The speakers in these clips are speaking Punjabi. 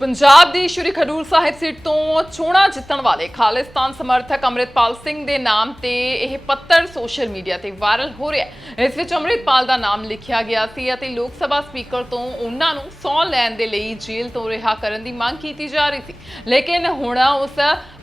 ਪੰਜਾਬ ਦੀ ਸ਼੍ਰੀ ਖਡੂਰ ਸਾਹਿਬ ਸੀਟ ਤੋਂ ਚੋਣਾਂ ਜਿੱਤਣ ਵਾਲੇ ਖਾਲਿਸਤਾਨ ਸਮਰਥਕ ਅੰਮ੍ਰਿਤਪਾਲ ਸਿੰਘ ਦੇ ਨਾਮ ਤੇ ਇਹ ਪੱਤਰ ਸੋਸ਼ਲ ਮੀਡੀਆ ਤੇ ਵਾਇਰਲ ਹੋ ਰਿਹਾ ਹੈ। ਇਸ ਵਿੱਚ ਅੰਮ੍ਰਿਤਪਾਲ ਦਾ ਨਾਮ ਲਿਖਿਆ ਗਿਆ ਸੀ ਅਤੇ ਲੋਕ ਸਭਾ ਸਪੀਕਰ ਤੋਂ ਉਹਨਾਂ ਨੂੰ ਸੌਂ ਲੈਣ ਦੇ ਲਈ ਜੇਲ੍ਹ ਤੋਂ ਰਿਹਾ ਕਰਨ ਦੀ ਮੰਗ ਕੀਤੀ ਜਾ ਰਹੀ ਸੀ। ਲੇਕਿਨ ਹੁਣ ਉਸ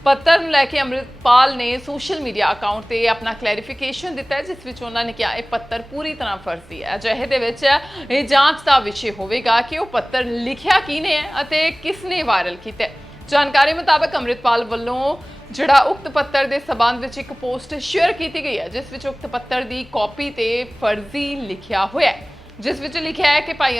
ਪੱਤਰ ਨੂੰ ਲੈ ਕੇ ਅੰਮ੍ਰਿਤਪਾਲ ਨੇ ਸੋਸ਼ਲ ਮੀਡੀਆ ਅਕਾਊਂਟ ਤੇ ਆਪਣਾ ਕਲੈਰੀਫਿਕੇਸ਼ਨ ਦਿੱਤਾ ਹੈ, ਜਿਸ ਵਿੱਚ ਉਹਨਾਂ ਨੇ ਕਿਹਾ, ਇਹ ਪੱਤਰ ਪੂਰੀ ਤਰ੍ਹਾਂ ਫਰਜ਼ੀ ਹੈ। ਅਜਿਹੇ ਦੇ ਵਿੱਚ ਇਹ ਜਾਂਚ ਦਾ ਵਿਸ਼ੇ ਹੋਵੇਗਾ ਕਿ ਉਹ ਪੱਤਰ ਲਿਖਿਆ ਕਿਹਨੇ ਹੈ ਅਤੇ ਕਿਸ ਨੇ ਵਾਇਰਲ ਕੀਤਾ ਹੈ। ਜਾਣਕਾਰੀ ਮੁਤਾਬਕ ਅੰਮ੍ਰਿਤਪਾਲ ਵੱਲੋਂ ਜਿਹੜਾ ਉਕਤ ਪੱਤਰ ਦੇ ਸਬੰਧ ਵਿੱਚ ਇੱਕ ਪੋਸਟ ਸ਼ੇਅਰ ਕੀਤੀ ਗਈ ਹੈ, ਜਿਸ ਵਿੱਚ ਉਕਤ ਪੱਤਰ ਦੀ ਕਾਪੀ ਤੇ ਫਰਜ਼ੀ ਲਿਖਿਆ ਹੋਇਆ ਹੈ। ਜਿਸ ਵਿੱਚ ਲਿਖਿਆ ਹੈ ਕਿ ਭਾਈ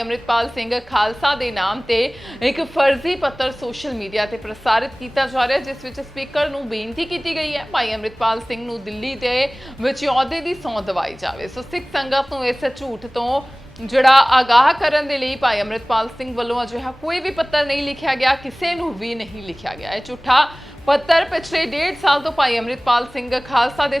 ਅੰਮ੍ਰਿਤਪਾਲ ਸਿੰਘ ਖਾਲਸਾ ਦੇ ਨਾਮ ਤੇ ਇੱਕ ਫਰਜ਼ੀ ਪੱਤਰ ਸੋਸ਼ਲ ਮੀਡੀਆ ਤੇ ਪ੍ਰਸਾਰਿਤ ਕੀਤਾ ਜਾ ਰਿਹਾ ਜਿਸ ਵਿੱਚ ਸਪੀਕਰ ਨੂੰ ਬੇਨਤੀ ਕੀਤੀ ਗਈ ਹੈ, ਭਾਈ ਅੰਮ੍ਰਿਤਪਾਲ ਸਿੰਘ ਨੂੰ ਦਿੱਲੀ ਦੇ ਵਿੱਚ ਅਹੁਦੇ ਦੀ ਸੌਂ ਦਵਾਈ ਜਾਵੇ। ਸੋ ਸਿੱਖ ਸੰਗਤ ਨੂੰ ਇਸ ਝੂਠ ਤੋਂ ਜਿਹੜਾ ਆਗਾਹ ਕਰਨ ਦੇ ਲਈ ਭਾਈ ਅੰਮ੍ਰਿਤਪਾਲ ਸਿੰਘ ਵੱਲੋਂ ਅਜਿਹਾ ਕੋਈ ਵੀ ਪੱਤਰ ਨਹੀਂ ਲਿਖਿਆ ਗਿਆ, ਕਿਸੇ ਨੂੰ ਵੀ ਨਹੀਂ ਲਿਖਿਆ ਗਿਆ। ਇਹ ਝੂਠਾ ਪੱਤਰ ਪਿਛਲੇ ਡੇਢ ਸਾਲ ਤੋਂ ਭਾਈ ਅੰਮ੍ਰਿਤਪਾਲ ਸਿੰਘ ਖਾਲਸਾ ਦੇ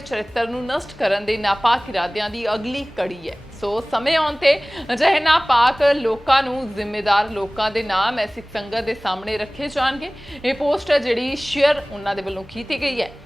ਚਰਿੱਤਰ ਨੂੰ ਨਸ਼ਟ ਕਰਨ ਦੇ ਨਾਪਾਕ ਇਰਾਦਿਆਂ ਦੀ ਅਗਲੀ ਕੜੀ ਹੈ। ਸੋ ਸਮੇਂ ਆਉਣ ਤੇ ਅਜਿਹੇ ਨਾਪਾਕ ਲੋਕਾਂ ਨੂੰ ਜ਼ਿੰਮੇਦਾਰ ਲੋਕਾਂ ਦੇ ਨਾਮ ਐਸਿਕ ਸੰਗਤ ਦੇ ਸਾਹਮਣੇ ਰੱਖੇ ਜਾਣਗੇ। ਇਹ ਪੋਸਟ ਹੈ ਜਿਹੜੀ ਸ਼ੇਅਰ ਉਹਨਾਂ ਦੇ ਵੱਲੋਂ ਕੀਤੀ ਗਈ ਹੈ।